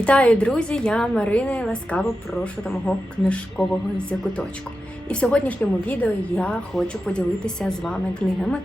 Вітаю, друзі! Я Марина і ласкаво прошу до мого книжкового закуточку. І в сьогоднішньому відео я хочу поділитися з вами книгами,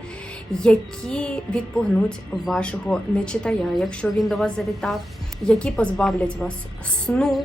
які відпугнуть вашого нечитая, якщо він до вас завітав, які позбавлять вас сну,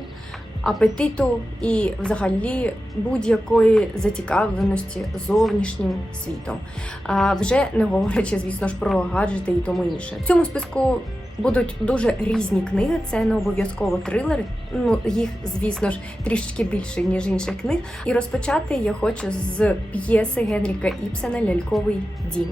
апетиту і взагалі будь-якої зацікавленості зовнішнім світом. А вже не говорячи, звісно ж, про гаджети і тому інше. В цьому списку Будуть дуже різні книги, це не обов'язково трилери. Ну їх, звісно ж, трішечки більше ніж інших книг. І розпочати я хочу з п'єси Генріка Іпсена Ляльковий дім.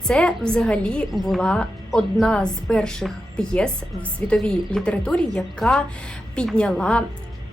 Це взагалі була одна з перших п'єс в світовій літературі, яка підняла.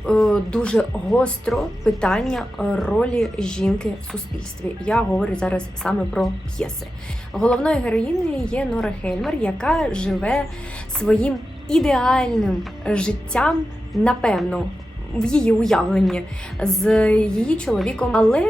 Е, Дуже гостро питання ролі жінки в суспільстві. Я говорю зараз саме про п'єси. Головною героїною є Нора Хельмер, яка живе своїм ідеальним життям, напевно, в її уявленні з її чоловіком. Але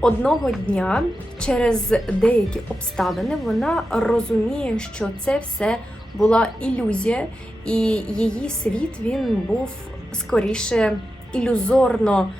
одного дня, через деякі обставини, вона розуміє, що це все була ілюзія, і її світ він був скоріше ілюзорно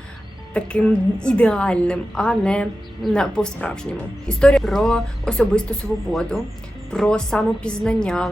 таким ідеальним, а не по-справжньому. Історія про особисту свободу, про самопізнання,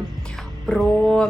про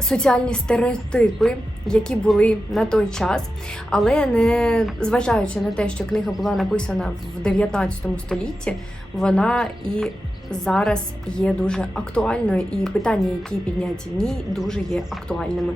соціальні стереотипи, які були на той час, але не зважаючи на те, що книга була написана в 19 столітті, вона і зараз є дуже актуальною, і питання, які підняті в ній, дуже є актуальними.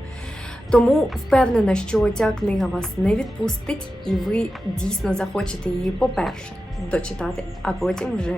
Тому впевнена, що ця книга вас не відпустить, і ви дійсно захочете її, по-перше, дочитати, а потім вже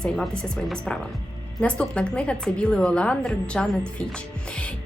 займатися своїми справами. Наступна книга це Білий Оландр Джанет Фіч.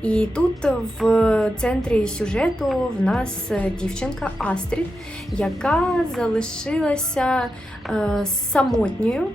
І тут в центрі сюжету в нас дівчинка Астрід, яка залишилася е, самотньою.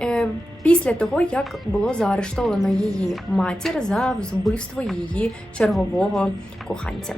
Е, Після того, як було заарештовано її матір за вбивство її чергового коханця.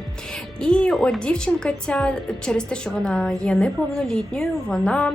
І от дівчинка ця, через те, що вона є неповнолітньою, вона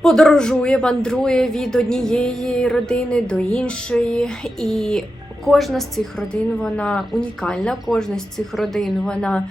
подорожує, мандрує від однієї родини до іншої. І кожна з цих родин вона унікальна, кожна з цих родин вона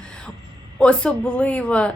особлива.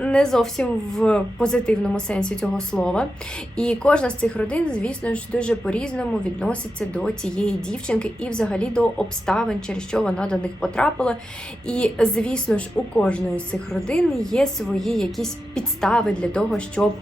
Не зовсім в позитивному сенсі цього слова. І кожна з цих родин, звісно ж, дуже по-різному відноситься до цієї дівчинки і взагалі до обставин, через що вона до них потрапила. І, звісно ж, у кожної з цих родин є свої якісь підстави для того, щоб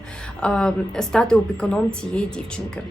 е, стати опікуном цієї дівчинки.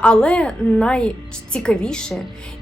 Але найцікавіше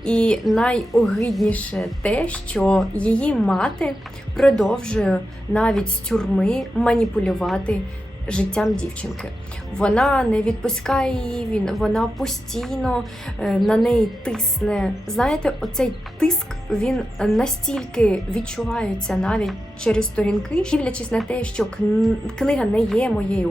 і найогидніше те, що її мати продовжує навіть з тюрми маніпулювати життям дівчинки. Вона не відпускає її, вона постійно е, на неї тисне. Знаєте, оцей тиск він настільки відчувається навіть через сторінки, дивлячись на те, що кн- книга не є моєю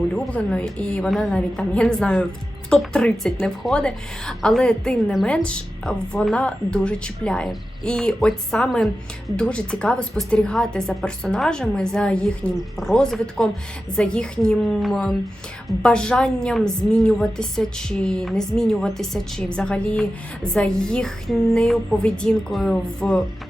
улюбленою, і вона навіть там, я не знаю, топ-30 не входить, але тим не менш вона дуже чіпляє. І от саме дуже цікаво спостерігати за персонажами, за їхнім розвитком, за їхнім е, бажанням змінюватися чи не змінюватися, чи взагалі за їхньою поведінкою в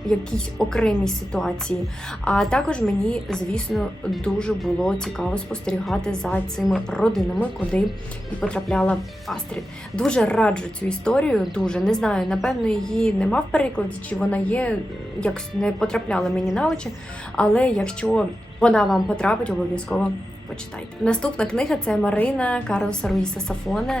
якійсь окремій ситуації. А також мені, звісно, дуже було цікаво спостерігати за цими родинами, куди і потрапляла Астрід. Дуже раджу цю історію. Дуже не знаю, напевно, її нема в перекладі, чи вона є, як не потрапляла мені на очі. Але якщо вона вам потрапить, обов'язково почитайте. Наступна книга це Марина Карлоса Руїса Сафона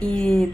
і.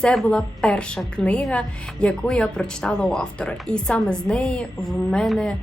Це була перша книга, яку я прочитала у автора. І саме з неї в мене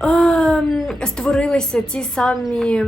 ем, створилися ті самі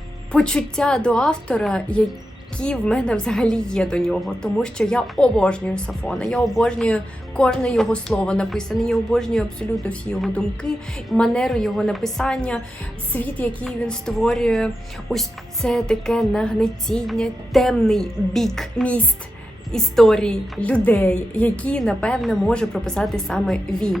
почуття до автора, які в мене взагалі є до нього. Тому що я обожнюю Сафона, я обожнюю кожне його слово написане, я обожнюю абсолютно всі його думки, манеру його написання, світ, який він створює. Ось це таке нагнетіння, темний бік міст. Історій людей, які напевно може прописати саме він.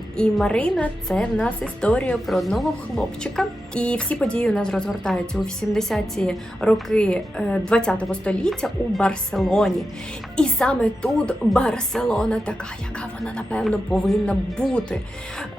І Марина це в нас історія про одного хлопчика. І всі події у нас розгортаються у 80-ті роки е, 20-го століття у Барселоні. І саме тут Барселона така, яка вона напевно повинна бути.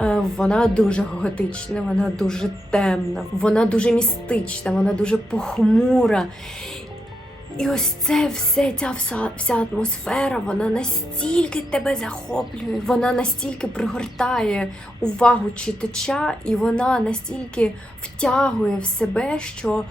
Е, Вона дуже готична, вона дуже темна, вона дуже містична, вона дуже похмура. І ось це все, ця вся, вся атмосфера, вона настільки тебе захоплює, вона настільки пригортає увагу читача, і вона настільки втягує в себе, що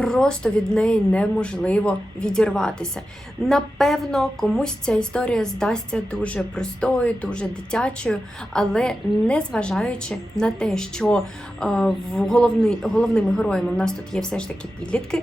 просто від неї неможливо відірватися. Напевно, комусь ця історія здасться дуже простою, дуже дитячою, але незважаючи на те, що е, в головний, головними героями в нас тут є все ж таки підлітки,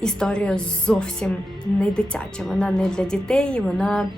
історія зовсім не дитяча. Вона не для дітей, вона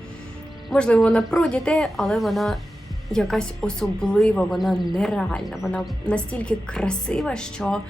можливо вона про дітей, але вона якась особлива, вона нереальна. Вона настільки красива, що.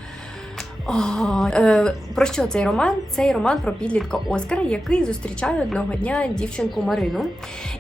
О, е, про що цей роман? Цей роман про підлітка Оскара, який зустрічає одного дня дівчинку Марину,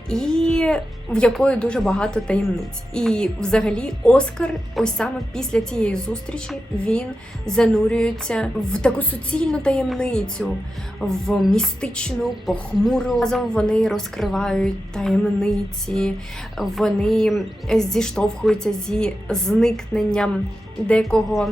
і в якої дуже багато таємниць. І взагалі Оскар, ось саме після цієї зустрічі, він занурюється в таку суцільну таємницю, в містичну, похмуру. Разом вони розкривають таємниці, вони зіштовхуються зі зникненням декого.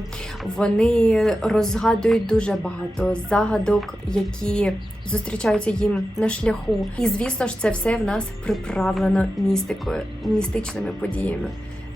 Вони розгадують дуже багато загадок, які зустрічаються їм на шляху. І звісно ж, це все в нас приправлено містикою, містичними подіями.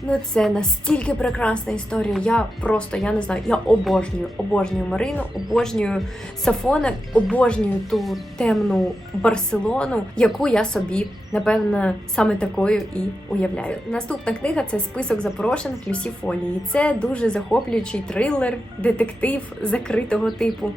Ну, це настільки прекрасна історія. Я просто я не знаю, я обожнюю, обожнюю Марину, обожнюю Сафона, обожнюю ту темну Барселону, яку я собі напевно саме такою і уявляю. Наступна книга це список запрошених Люсі Фолії. Це дуже захоплюючий трилер, детектив закритого типу,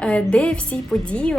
е, де всі події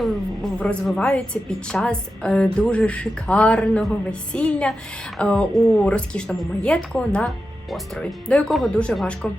розвиваються під час е, дуже шикарного весілля е, у розкішному маєтку на острові, до якого дуже важко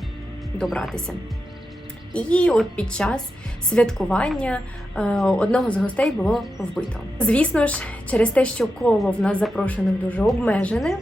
добратися. І от під час святкування е, одного з гостей було вбито. Звісно ж, через те, що коло в нас запрошених дуже обмежене,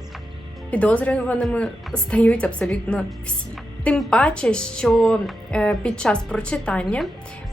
підозрюваними стають абсолютно всі. Тим паче, що е, під час прочитання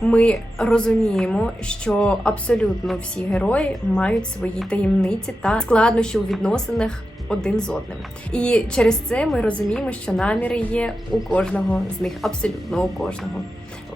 ми розуміємо, що абсолютно всі герої мають свої таємниці та складнощі у відносинах один з одним. І через це ми розуміємо, що наміри є у кожного з них, абсолютно у кожного.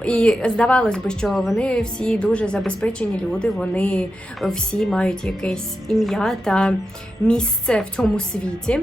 І здавалось би, що вони всі дуже забезпечені люди, вони всі мають якесь ім'я та місце в цьому світі.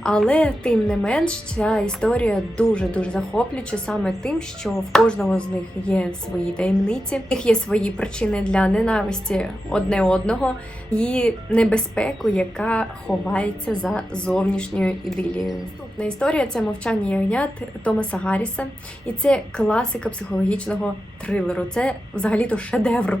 Але тим не менш, ця історія дуже дуже захоплююча саме тим, що в кожного з них є свої таємниці, в них є свої причини для ненависті одне одного і небезпеку, яка ховається за зовнішньою ідилією. Наступна історія це мовчання ягнят Томаса Гарріса, і це класика психологічного трилеру. Це взагалі-то шедевр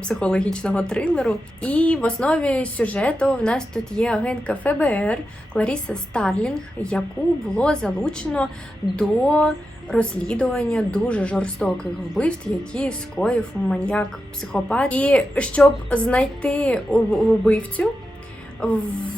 психологічного трилеру. І в основі сюжету в нас тут є агентка ФБР Кларіса Старлінг, яку було залучено до розслідування дуже жорстоких вбивств, які скоїв маньяк психопат. І щоб знайти вбивцю,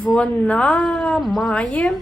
вона має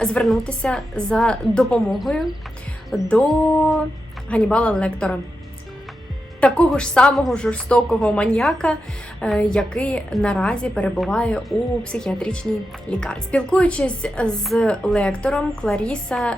звернутися за допомогою до Ганібала Лектора. Такого ж самого жорстокого маньяка, е, який наразі перебуває у психіатричній лікарні. Спілкуючись з лектором, Кларіса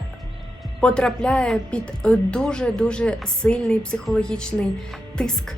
потрапляє під дуже дуже сильний психологічний тиск е,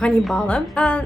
Ганібала.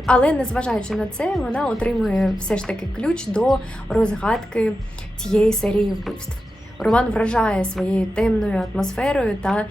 Але незважаючи на це, вона отримує все ж таки ключ до розгадки тієї серії вбивств. Роман вражає своєю темною атмосферою та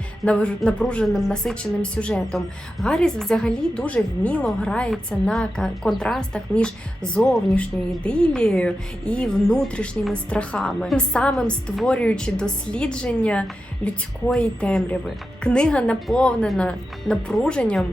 напруженим насиченим сюжетом. Гарріс взагалі дуже вміло грається на контрастах між зовнішньою ідилією і внутрішніми страхами, тим самим створюючи дослідження людської темряви. Книга наповнена напруженням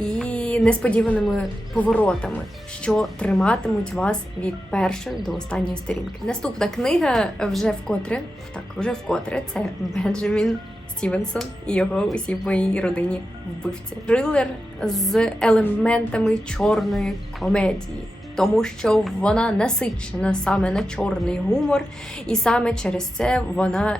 і несподіваними поворотами, що триматимуть вас від першої до останньої сторінки. Наступна книга вже вкотре так, вже вкотре це Бенджамін Стівенсон і його усі в моїй родині вбивці. Трилер з елементами чорної комедії. тому що вона насичена саме на чорний гумор, і саме через це вона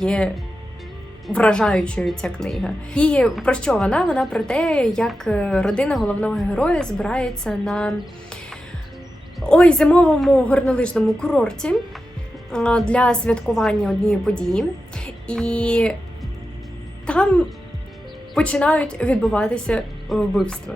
є. Вражаючою ця книга. І про що вона? Вона про те, як е, родина головного героя збирається на ой, зимовому горнолижному курорті для святкування однієї події. І там починають відбуватися вбивства.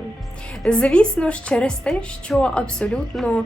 Звісно ж, через те, що абсолютно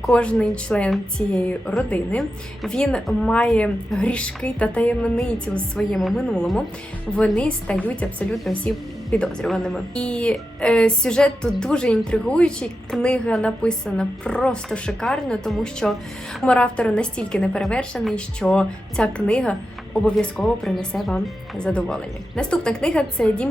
кожний член цієї родини він має грішки та таємниці у своєму минулому, вони стають абсолютно всі підозрюваними. І е, сюжет тут дуже інтригуючий. Книга написана просто шикарно, тому що humor автора настільки неперевершений, що ця книга обов'язково принесе вам задоволення. Наступна книга це Дім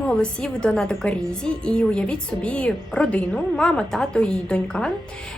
голосів Донато Карізі. І уявіть собі родину, мама, тато і донька,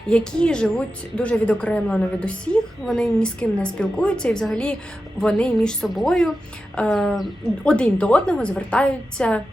які живуть дуже відокремлено від усіх. Вони ні з ким не спілкуються, і взагалі вони між собою е, один до одного звертаються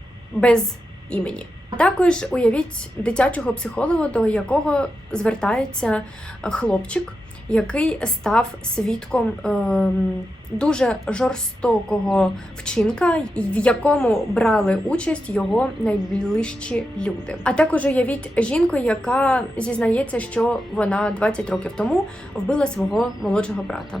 без імені. Також уявіть дитячого психолога, до якого звертається хлопчик, який став свідком ем, дуже жорстокого вчинка, в якому брали участь його найближчі люди. А також уявіть жінку, яка зізнається, що вона 20 років тому вбила свого молодшого брата.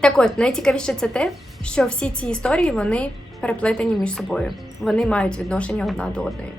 Так от найцікавіше це те, що всі ці історії вони переплетені між собою. Вони мають відношення одна до одної.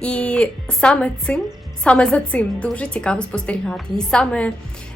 І саме цим, саме за цим дуже цікаво спостерігати. І саме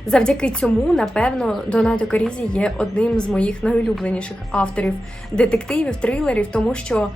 завдяки цьому, напевно, Донато Карізі є одним з моїх найулюбленіших авторів детективів, трилерів, тому що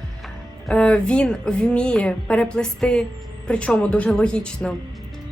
е, він вміє переплести, причому дуже логічно,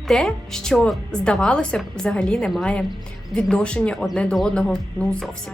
те, що здавалося б, взагалі не має відношення одне до одного, ну зовсім.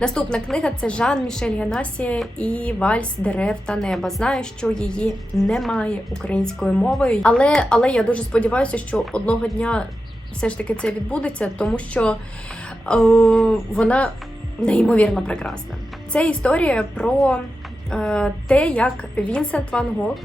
Наступна книга це Жан Мішель Ганасія і Вальс дерев та неба. Знаю, що її немає українською мовою, але але я дуже сподіваюся, що одного дня все ж таки це відбудеться, тому що е, вона неймовірно прекрасна. Це історія про е, те, як Вінсент Ван Гог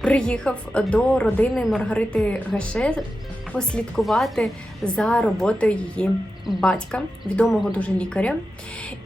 приїхав до родини Маргарити Гаше послідкувати за роботою її батька, відомого дуже лікаря,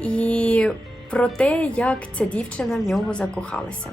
і про те, як ця дівчина в нього закохалася.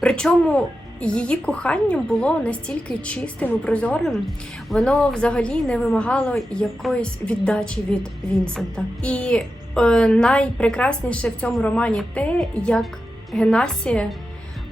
Причому її кохання було настільки чистим і прозорим, воно взагалі не вимагало якоїсь віддачі від Вінсента. І е, найпрекрасніше в цьому романі те, як Генасія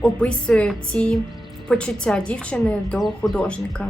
описує ці почуття дівчини до художника.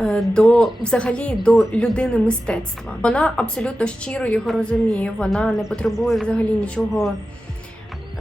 Е, До взагалі до людини мистецтва вона абсолютно щиро його розуміє. Вона не потребує взагалі нічого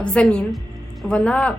взамін. Вона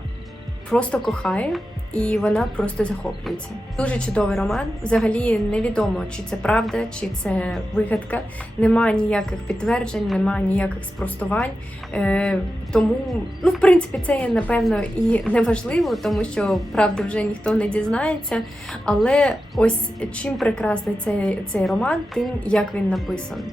просто кохає і вона просто захоплюється. Дуже чудовий роман. Взагалі невідомо, чи це правда, чи це вигадка. Немає ніяких підтверджень, немає ніяких спростувань. Е, тому, ну, в принципі, це є напевно і неважливо, тому що правда вже ніхто не дізнається. Але ось чим прекрасний цей, цей роман, тим як він написаний.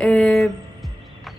Е,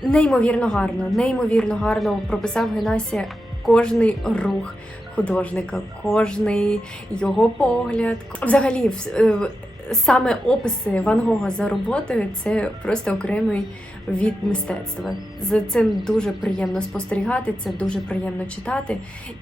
Неймовірно гарно, неймовірно гарно прописав Генасія кожний рух художника, кожний його погляд. Взагалі, е, саме описи Ван Гога за роботою це просто окремий від мистецтва. За цим дуже приємно спостерігати, це дуже приємно читати,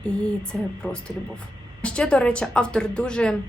і це просто любов. Ще, до речі, автор дуже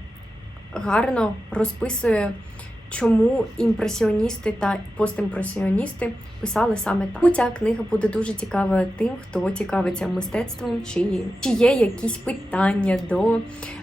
гарно розписує. Чому імпресіоністи та постімпресіоністи писали саме так? Ця книга буде дуже цікава тим, хто цікавиться мистецтвом, чи, чи є якісь питання до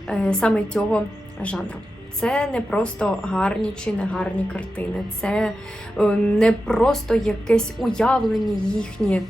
е, саме цього жанру. Це не просто гарні чи не гарні картини, це е, не просто якесь уявлення їхнє.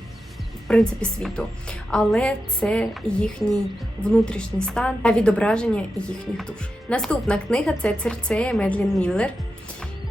В принципі, світу, але це їхній внутрішній стан та відображення їхніх душ. Наступна книга це Церцея Медлін Міллер.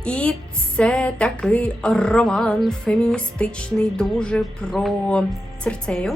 І це такий роман феміністичний, дуже про Церцею,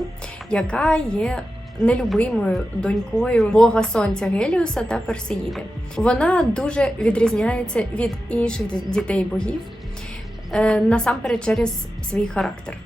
яка є нелюбимою донькою бога сонця Геліуса та Персеїди. Вона дуже відрізняється від інших дітей богів е, насамперед через свій характер.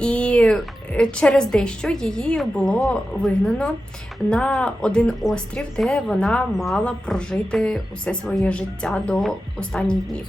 І е, через дещо її було вигнано на один острів, де вона мала прожити усе своє життя до останніх днів.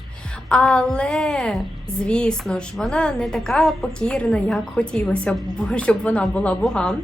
Але, звісно ж, вона не така покірна, як хотілося б, щоб вона була богам.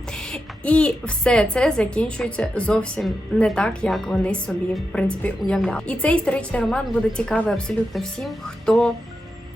І все це закінчується зовсім не так, як вони собі в принципі уявляли. І цей історичний роман буде цікавий абсолютно всім, хто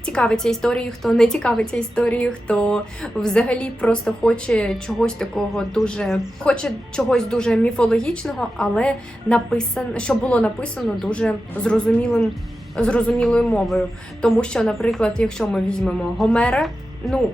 цікавиться історією, хто не цікавиться історією, хто взагалі просто хоче чогось такого дуже хоче чогось дуже міфологічного, але написано, що було написано дуже зрозумілим. Зрозумілою мовою, тому що, наприклад, якщо ми візьмемо Гомера, ну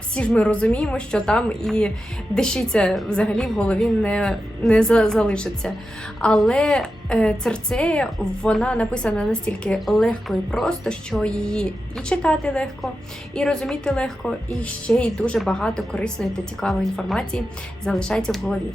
всі ж ми розуміємо, що там і дещиця взагалі в голові не, не залишиться. Але е, Церцея вона написана настільки легко і просто, що її і читати легко, і розуміти легко, і ще й дуже багато корисної та цікавої інформації залишається в голові.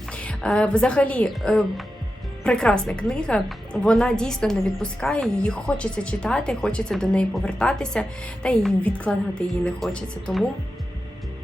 Е, взагалі. Е, Прекрасна книга, вона дійсно не відпускає, її хочеться читати, хочеться до неї повертатися, та і відкладати її не хочеться. Тому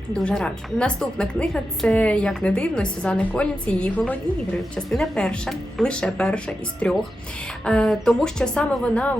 Дуже раджу. Наступна книга це як не дивно Сюзани Колінс і її голодні ігри. Частина перша, лише перша із трьох, Е, тому що саме вона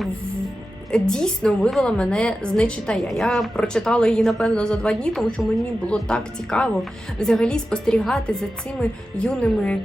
дійсно вивела мене з нечитання. Я прочитала її напевно за два дні, тому що мені було так цікаво взагалі спостерігати за цими юними.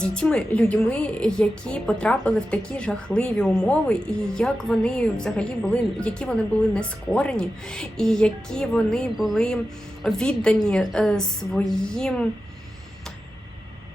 Дітьми, людьми, які потрапили в такі жахливі умови, і як вони взагалі були, які вони були нескорені, і які вони були віддані е, своїм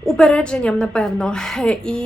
упередженням, напевно. І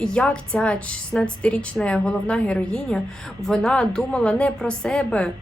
як ця 16-річна головна героїня вона думала не про себе.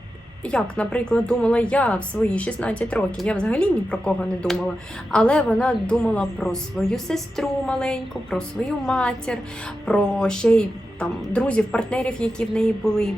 Як, наприклад, думала я в свої 16 років, я взагалі ні про кого не думала. Але вона думала про свою сестру маленьку, про свою матір, про ще й там друзів, партнерів, які в неї були.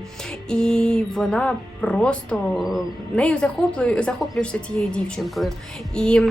І вона просто нею захоплює, захоплюєшся цією дівчинкою. І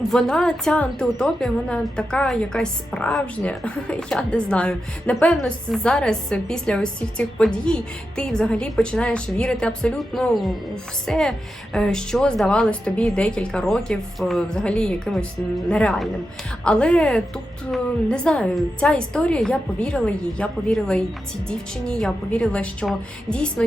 вона, ця антиутопія, вона така якась справжня. Я не знаю. Напевно, зараз, після усіх цих подій, ти взагалі починаєш вірити абсолютно у все, е, що здавалось тобі декілька років е, взагалі якимось нереальним. Але тут е, не знаю, ця історія, я повірила їй. Я повірила і цій дівчині. Я повірила, що дійсно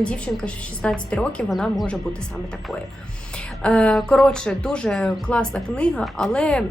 дівчинка 16 років вона може бути саме такою. Е, Коротше, дуже класна книга, але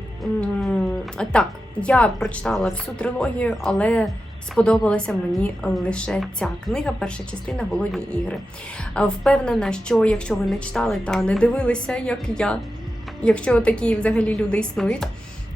так, я прочитала всю трилогію, але сподобалася мені лише ця книга, перша частина Голодні ігри. Е, Впевнена, що якщо ви не читали та не дивилися, як я, якщо такі взагалі люди існують.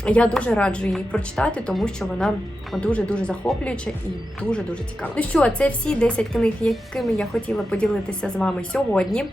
Я дуже раджу її прочитати, тому що вона дуже-дуже захоплююча і дуже-дуже цікава. Ну що, це всі 10 книг, якими я хотіла поділитися з вами сьогодні.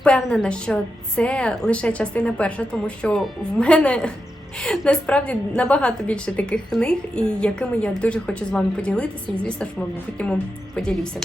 Впевнена, що це лише частина перша, тому що в мене насправді набагато більше таких книг, і якими я дуже хочу з вами поділитися, і звісно ж, в майбутньому поділюся.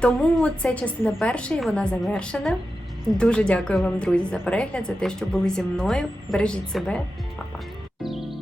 Тому це частина перша, і вона завершена. Дуже дякую вам, друзі, за перегляд, за те, що були зі мною. Бережіть себе, Па-па! thank you